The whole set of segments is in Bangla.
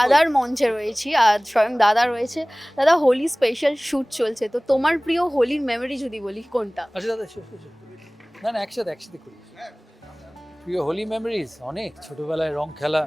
দাদার মঞ্চে রয়েছি আর স্বয়ং দাদা রয়েছে। দাদা হোলি স্পেশাল শুট চলছে তো তোমার প্রিয় হোলির মেমরি যদি বলি কোনটা? আচ্ছা দাদা। না না একসাথে একসাথে করি। প্রিয় হোলি মেমোরিজ অনেক। ছোটবেলায় রং খেলা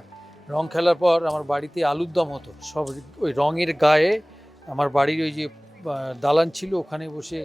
রং খেলার পর আমার বাড়িতে আলুর দম হতো। সব ওই রঙের গায়ে আমার বাড়ির ওই যে দালান ছিল ওখানে বসে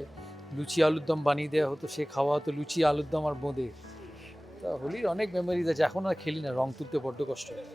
লুচি আলুর দম বানিয়ে দেওয়া হতো। সে খাওয়া হতো লুচি আলুর দম আর বোঁদে। তা হোলির অনেক মেমোরিজ আছে। এখন আর খেলি না রং তুলতে বড্ড কষ্ট হয়।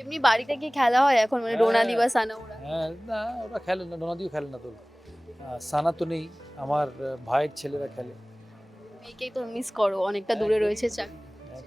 এমনি বাড়িতে কি খেলা হয় এখন মানে ডোনাদি বা সানা ওরা। হ্যাঁ না ওরা খেলে না ডোনাদিও খেলে না তো। সানা তো নেই আমার ভাইয়ের ছেলেরা খেলে। মেয়েকেই তো মিস করো অনেকটা দূরে রয়েছে চাকরি হ্যাঁ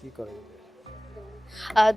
কী করে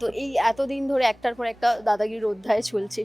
তো এই এতদিন ধরে একটার পর একটা দাদাগিরির অধ্যায় চলছে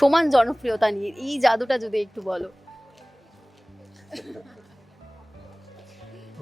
সমান জনপ্রিয়তা নিয়ে এই জাদুটা যদি একটু বলো।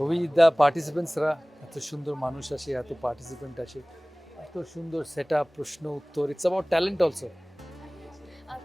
অভিজিৎ দা পার্টিসিপেন্টসরা এত সুন্দর মানুষ আসে এত পার্টিসিপেন্ট আসে। এত সুন্দর সেট প্রশ্ন উত্তর ইটস অ্যাবাউট ট্যালেন্ট অলসো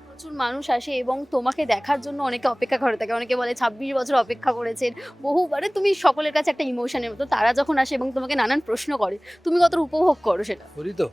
প্রচুর মানুষ আসে এবং তোমাকে দেখার জন্য অনেকে অপেক্ষা করে থাকে। অনেকে বলে ছাব্বিশ বছর অপেক্ষা করেছেন। বহুবারে তুমি সকলের কাছে একটা ইমোশনের মতো। তারা যখন আসে এবং তোমাকে নানান প্রশ্ন করে তুমি কত উপভোগ করো সেটা? করি তো।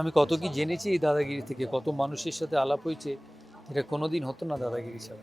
আমি কত কি জেনেছি এই দাদাগিরি থেকে কত মানুষের সাথে আলাপ হয়েছে এটা কোনোদিন হতো না দাদাগিরি ছাড়া।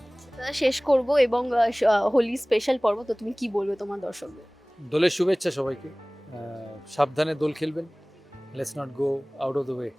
শেষ করব এবং হোলি স্পেশাল পর্ব তো তুমি কি বলবে তোমার দর্শকদের? দোলের শুভেচ্ছা সবাইকে। সাবধানে দোল খেলবেন। let's not go out of the way.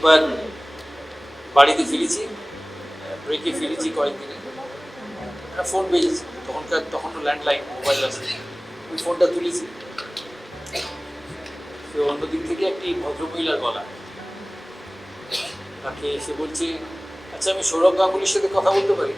একবার বাড়িতে ফিরেছি ব্রেকে ফিরেছি কয়েকদিনে। একটা ফোন পেয়েছি তখনকার তখন ল্যান্ডলাইন মোবাইল আছে। ওই ফোনটা তুলেছি। তো অন্যদিক থেকে একটি ভদ্রমহিলার গলা। তাকে এসে বলছে আচ্ছা আমি সৌরভ গাঙ্গুলির সাথে কথা বলতে পারি?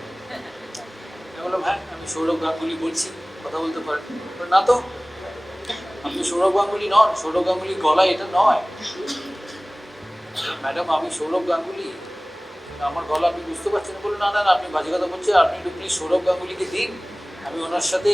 বললাম হ্যাঁ আমি সৌরভ গাঙ্গুলি বলছি, কথা বলতে পারেন না তো, আপনি সৌরভ গাঙ্গুলি নন। সৌরভ গাঙ্গুলির গলা এটা নয়। ম্যাডাম, আমি সৌরভ গাঙ্গুলি। আমার গলা আপনি বুঝতে পারছেন বলুন না না আপনি বাজে কথা বলছেন। আপনি একটু প্লিজ সৌরভ গাঙ্গুলিকে দিন। আমি ওনার সাথে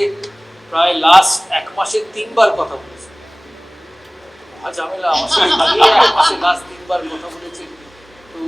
প্রায় লাস্ট এক মাসে তিনবার কথা বলেছি। আর ঝামেলা, আমার সাথে এক মাসে লাস্ট তিনবার কথা বলেছি। তো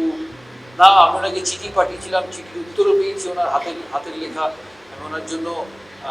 না, আমি ওনাকে চিঠি পাঠিয়েছিলাম, চিঠির উত্তরও পেয়েছি ওনার হাতের হাতের লেখা। আমি ওনার জন্য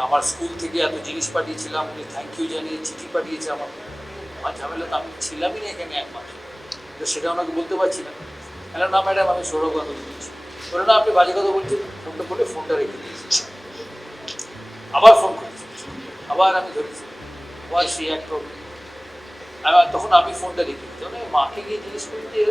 আমার স্কুল থেকে এত জিনিস পাঠিয়েছিলাম, উনি থ্যাংক ইউ জানিয়ে চিঠি পাঠিয়েছে আমাকে। আমার ঝামেলা তো আমি ছিলামই না এখানে এক মাস। সেটা ওনাকে বলতে পারছি না। হ্যালো, না, ম্যাডাম, আমি সৌরভ গাঙ্গুলি বলছি। বলে না, আপনি বাজে কথা বলছেন। ফোনটা বলে ফোনটা রেখে দিয়েছি। আবার ফোন করেছি আবার আমি ধরেছি। আবার সেই এক প্রবলেম তখন আমি ফোনটা রেখে দিই তখন আমি মাকে গিয়ে জিজ্ঞেস করি যে,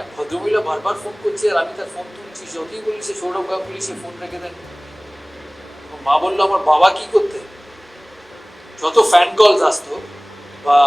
এক ভদ্রমহিলা বারবার ফোন করছে আর আমি তার ফোন তুলছি, যতই বলি সে সৌরভ গাঙ্গুলি, সে ফোন রেখে দেন মা বলল, আমার বাবা কি করতে? যত ফ্যান কলস আসতো বা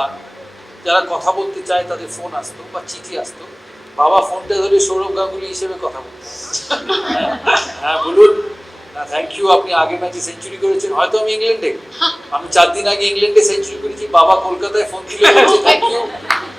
যারা কথা বলতে চায় তাদের ফোন আসতো বা চিঠি আসতো। বাবা ফোনটা ধরে সৌরভ গাঙ্গুলি হিসেবে কথা বলতো। হ্যাঁ, বলুন। থ্যাংক ইউ আপনি আগে ম্যাচে সেঞ্চুরি করেছেন। হয়তো আমি ইংল্যান্ডে। আমি চার দিন আগে ইংল্যান্ডে সেঞ্চুরি করেছি। বাবা কলকাতায় ফোন বলছে থ্যাংক ইউ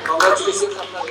কংগ্রাচুলেশন আপনার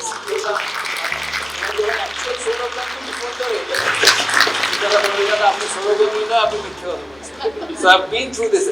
আপনি সৌরভ গাঙ্গুলি না আপনি মিথ্যে কথা বলছেন। So I been through this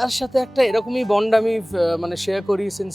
দাদার সাথে একটা এরকমই বন্ড আমি মানে শেয়ার করি since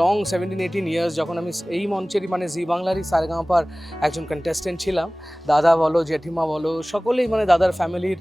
long seventeen eighteen years যখন আমি এই মঞ্চেরই মানে জি বাংলারই সারেগাঁপার একজন কন্টেস্টেন্ট ছিলাম। দাদা বলো, জেঠিমা বলো, সকলেই মানে দাদার ফ্যামিলির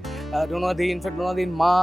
রোনাদি ইনফ্যাক্ট রোনাদির মা,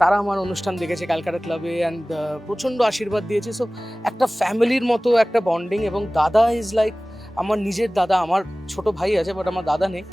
তারা আমার অনুষ্ঠান দেখেছে ক্যালকাটা ক্লাবে অ্যান্ড প্রচণ্ড আশীর্বাদ দিয়েছে। সো একটা ফ্যামিলির মতো একটা বন্ডিং এবং দাদা ইজ লাইক আমার নিজের দাদা, আমার ছোট ভাই আছে বাট আমার দাদা নেই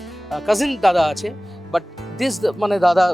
কাজিন দাদা আছে বাট দিস মানে দাদা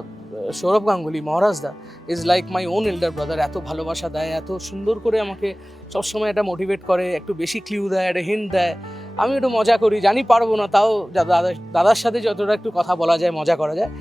Sourav Ganguly, Maharaj da is like my own elder brother এত ভালোবাসা দেয়, এত সুন্দর করে আমাকে সবসময় একটা মোটিভেট করে, একটু বেশি ক্লিউ দেয়, একটা হিন্ট দেয়। আমি একটু মজা করি, জানি পারব না, তাও দাদা, দাদার সাথে যতটা একটু কথা বলা যায়, মজা করা যায়।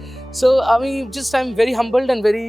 সো আমি just I am very humbled and very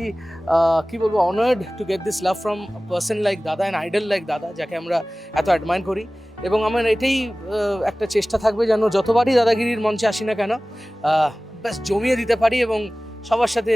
কী বলব honoured to get this love from person like dada and idol like dada, যাকে আমরা এত অ্যাডমায়ার করি। এবং আমার এটাই একটা চেষ্টা থাকবে যেন যতবারই দাদাগিরির মঞ্চে আসি না কেন ব্যাস, জমিয়ে দিতে পারি এবং সবার সাথে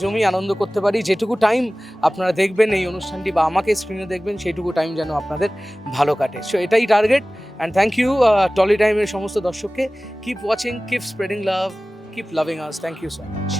জমি আনন্দ করতে পারি। যেটুকু টাইম আপনারা দেখবেন এই অনুষ্ঠানটি বা আমাকে স্ক্রিনে দেখবেন, সেইটুকু টাইম যেন আপনাদের ভালো কাটে। সো এটাই target and thank you Tolly টাইমের সমস্ত দর্শককে। Keep watching keep spreading love keep loving us thank you so much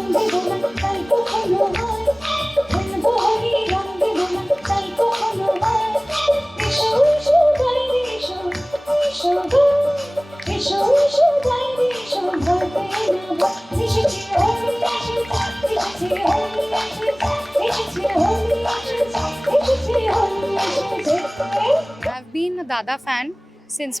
Been a Dada fan since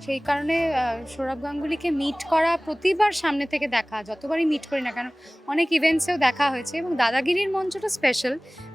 সেই কারণে সৌরভ গাঙ্গুলিকে মিট করা প্রতিবার সামনে থেকে দেখা যতবারই মিট করি না কেন অনেক ইভেন্টসেও দেখা হয়েছে এবং দাদাগিরির মঞ্চটা স্পেশাল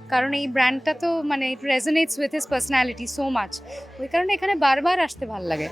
কারণ এই ব্র্যান্ডটা তো মানে it resonates with his personality so much ওই কারণে এখানে বারবার আসতে ভালো লাগে।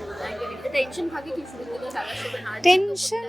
Tension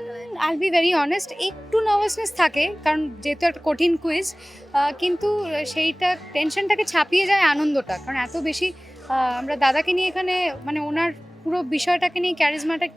I be very honest একটু নার্ভাসনেস থাকে কারণ যেহেতু একটা কঠিন কুইজ কিন্তু সেইটা টেনশনটাকে ছাপিয়ে যায় আনন্দটা কারণ এত বেশি আমরা দাদাকে নিয়ে এখানে মানে ওনার পুরো বিষয়টাকে নিয়ে ক্যারিজমাটা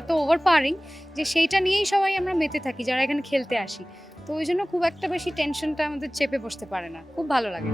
এত ওভার পাওয়ারিং যে সেইটা নিয়েই সবাই আমরা মেতে থাকি, যারা এখানে খেলতে আসি। তো ওই জন্য খুব একটা বেশি টেনশনটা আমাদের চেপে বসতে পারে না। খুব ভালো লাগে।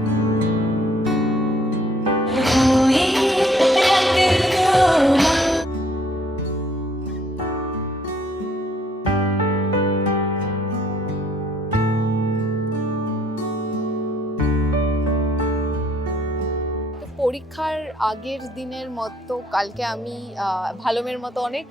পরীক্ষার আগের দিনের মতো কালকে আমি আহ, ভালো মেয়ের মতো অনেক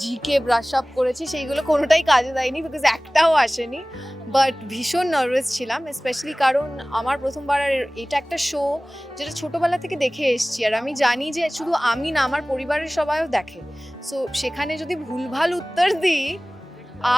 জিকে ব্রাশ আপ করেছি সেইগুলো কোনোটাই কাজে দেয়নি বিকজ একটাও আসেনি। বাট ভীষণ নার্ভাস ছিলাম স্পেশালি কারণ আমার প্রথমবার আর এটা একটা শো যেটা ছোটোবেলা থেকে দেখে এসেছি। আর আমি জানি যে শুধু আমি না আমার পরিবারের সবাইও দেখে। সো সেখানে যদি ভুলভাল উত্তর দিই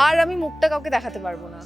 আর আমি মুখটা কাউকে দেখাতে পারব না।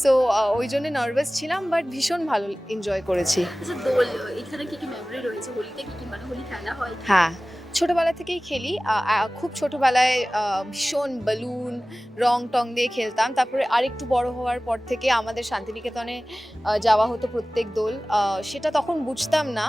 সো ওই জন্য নার্ভাস ছিলাম বাট ভীষণ ভালো এনজয় করেছি। আচ্ছা দোল এখানে কি কি মেমরি রয়েছে? হোলিতে কি কি মানে হোলি খেলা হয়? হ্যাঁ ছোটবেলা থেকেই খেলি। খুব ছোটবেলায় ভীষণ বেলুন রং টং দিয়ে খেলতাম। তারপরে আরেকটু বড় হওয়ার পর থেকে আমাদের শান্তিনিকেতনে যাওয়া হতো প্রত্যেক দোল। সেটা তখন বুঝতাম না।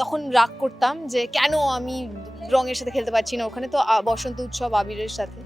তখন রাগ করতাম যে কেন আমি রঙের সাথে খেলতে পারছি না ওখানে, তো বসন্ত উৎসব আবিরের সাথে।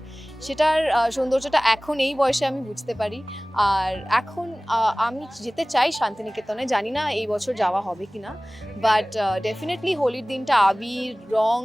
সেটার সৌন্দর্যটা এখন এই বয়সে আমি বুঝতে পারি। আর এখন আমি যেতে চাই শান্তিনিকেতনে, জানি না এই বছর যাওয়া হবে কি না বাট ডেফিনেটলি হোলির দিনটা আবির, রং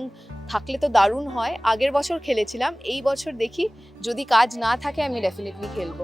থাকলে তো দারুণ হয়। আগের বছর খেলেছিলাম, এই বছর দেখি যদি কাজ না থাকে আমি ডেফিনেটলি খেলব।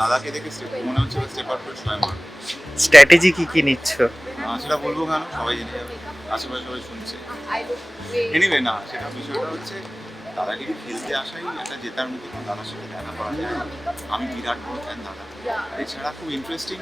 দাদাকে দেখে মনে হচ্ছে স্টেপ আউট করে সবাই মারবে স্ট্র্যাটেজি কি কি নিচ্ছ? সেটা বলব কেন? সবাই জেনে যাবে। আশেপাশে সবাই শুনছে। এনিওয়ে না সেটা বিষয়টা হচ্ছে দাদাকে খেলতে আসাই একটা জেতার মতো কোনো দাদার সাথে দেখা করা যায়। আমি বিরাট বড় ফ্যান দাদা। এছাড়া খুব ইন্টারেস্টিং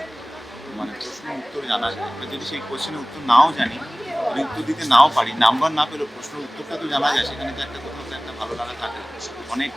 মানে প্রশ্ন উত্তর জানা যায়। এবার যদি সেই কোশ্চেনের উত্তর নাও জানি যদি উত্তর দিতে নাও পারি নাম্বার না পেলেও প্রশ্নের উত্তরটা তো জানা যায় সেখানে তো একটা কোথাও তো একটা ভালো লাগা থাকে। অনেক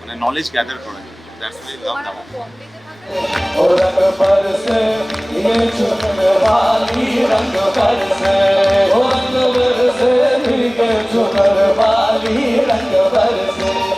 মানে নলেজ গ্যাদার করা যায়। দ্যাটস ওয়াই লাভ দাদা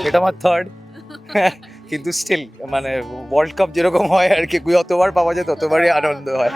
এটা আমার থার্ড কিন্তু স্টিল মানে ওয়ার্ল্ড কাপ যেরকম হয় আর কি যতবার পাওয়া যায় ততবারই আনন্দ হয়।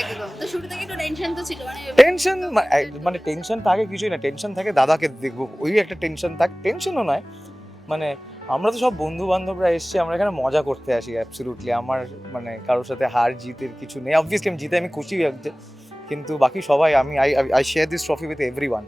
একদম। তো শুরু থেকে একটু টেনশন মানে টেনশন মানে টেনশন থাকে কিছুই না টেনশন থাকে দাদাকে দেখব ওই একটা টেনশন থাকে টেনশনও নয়। মানে আমরা তো সব বন্ধু বান্ধবরা এসছি আমরা এখানে মজা করতে আসি অ্যাবসলিউটলি আমার মানে কারোর সাথে হার জিতের কিছু নেই। অবভিয়াসলি আমি জিতে আমি খুশি কিন্তু বাকি সবাই আমি I I share this trophy with every one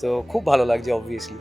তো খুব ভালো লাগছে অবভিয়াসলি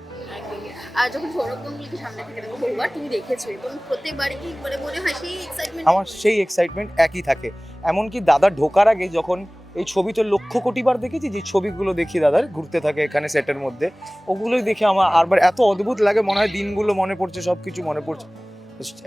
আর যখন সৌরভ গাঙ্গুলিকে সামনে থেকে দেখো বহুবার তুমি দেখেছ এবং প্রত্যেকবারই কি মানে মনে হয় সেই এক্সাইটমেন্ট আমার সেই এক্সাইটমেন্ট একই থাকে। এমনকি দাদা ঢোকার আগে যখন এই ছবি তো লক্ষ কোটিবার দেখেছি, যে ছবিগুলো দেখি দাদার, ঘুরতে থাকে এখানে সেটের মধ্যে। ওগুলোই দেখে আমার আরবার এত অদ্ভুত লাগে, মনে হয় দিনগুলো মনে পড়ছে সব কিছু মনে পড়ছে।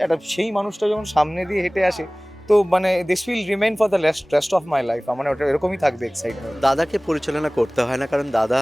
একটা সেই মানুষটা যখন সামনে দিয়ে হেঁটে আসে, তো মানে this will remain for the rest of my life আমার ওটা এরকমই থাকবে এক্সাইটমেন্ট দাদাকে পরিচালনা করতে হয় না, কারণ দাদা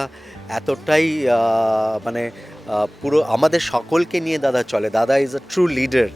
এতটাই মানে পুরো আমাদের সকলকে নিয়ে দাদা চলে। দাদা ইজ আ ট্রু লিডার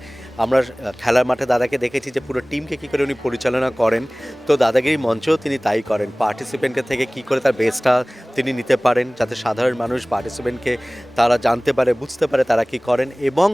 আমরা খেলার মাঠে দাদাকে দেখেছি যে পুরো টিমকে কী করে উনি পরিচালনা করেন। তো দাদাগিরি মঞ্চেও তিনি তাই করেন। পার্টিসিপেন্টকে থেকে কী করে তার বেস্টটা তিনি নিতে পারেন, যাতে সাধারণ মানুষ পার্টিসিপেন্টকে তারা জানতে পারে, বুঝতে পারে তারা কী করেন এবং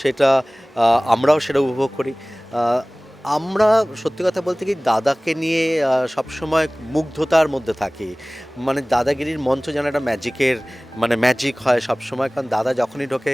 সেটা আমরাও সেটা উপভোগ করি। আমরা সত্যি কথা বলতে কি দাদাকে নিয়ে সবসময় মুগ্ধতার মধ্যে থাকি। মানে দাদাগিরির মঞ্চ যেন একটা ম্যাজিকের মানে ম্যাজিক হয় সবসময়। কারণ দাদা যখনই ঢোকে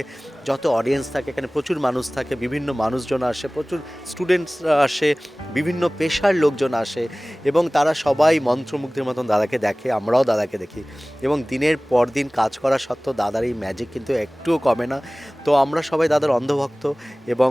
যত অডিয়েন্স থাকে, এখানে প্রচুর মানুষ থাকে, বিভিন্ন মানুষজন আসে, প্রচুর স্টুডেন্টসরা আসে, বিভিন্ন পেশার লোকজন আসে, এবং তারা সবাই মন্ত্রমুগ্ধের মতন দাদাকে দেখে, আমরাও দাদাকে দেখি। এবং দিনের পর দিন কাজ করা সত্ত্বেও দাদার এই ম্যাজিক কিন্তু একটুও কমে না। তো আমরা সবাই দাদার অন্ধভক্ত এবং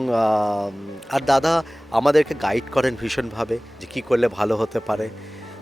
আর দাদা আমাদেরকে গাইড করেন ভীষণভাবে যে কী করলে ভালো হতে পারে।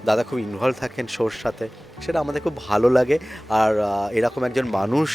দাদা খুব ইনভলভ থাকেন শোর সাথে, সেটা আমাদের খুব ভালো লাগে আর এরকম একজন মানুষ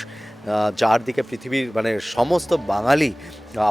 যার দিকে পৃথিবীর মানে সমস্ত বাঙালি,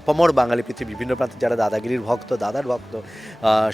আপামর বাঙালি পৃথিবীর বিভিন্ন প্রান্তে যারা দাদাগিরির ভক্ত, দাদার ভক্ত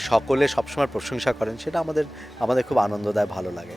সকলে সবসময় প্রশংসা করেন, সেটা আমাদের আমাদের খুব আনন্দ দেয় ভালো লাগে